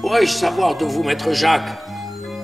Pourrais-je savoir de vous, maître Jacques,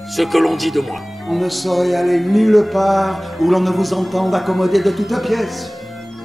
ce que l'on dit de moi? On ne saurait aller nulle part où l'on ne vous entende accommoder de toutes pièces.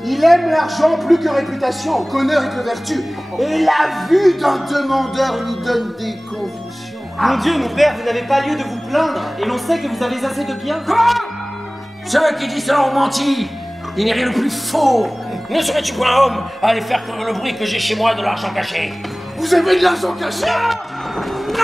Il aime l'argent plus que réputation, qu'honneur et que vertu. Et la vue d'un demandeur lui donne des convulsions. Mon Dieu, mon père, vous n'avez pas lieu de vous plaindre, et l'on sait que vous avez assez de biens. Ceux qui disent cela ont menti Il n'y a rien de plus faux. Ne serais-tu point homme à aller faire le bruit que j'ai chez moi de l'argent caché? Vous avez de l'argent caché? Non!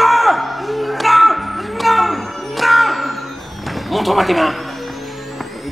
Non! Non! Non! Montre-moi tes mains.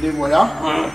Les voilà. Hein?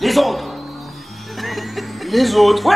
Les autres. Les autres, Oui!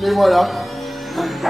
Les voilà.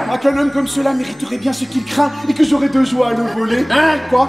Ah, qu'un homme comme cela mériterait bien ce qu'il craint et que j'aurais de joie à le voler. Hein? Quoi?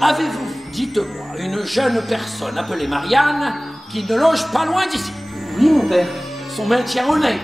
Avez-vous, dites-moi, une jeune personne appelée Marianne qui ne loge pas loin d'ici Oui, mon père. Son maintien honnête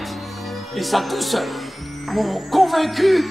et sa douceur m'ont convaincu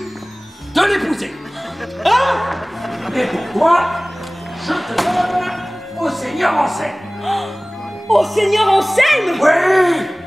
de l'épouser. Hein? Et pour toi, je te donne au Seigneur en scène? Au Seigneur en scène? Oui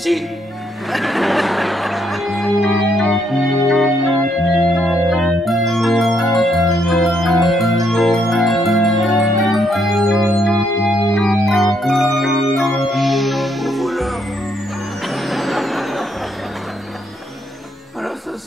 Si.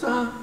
Au.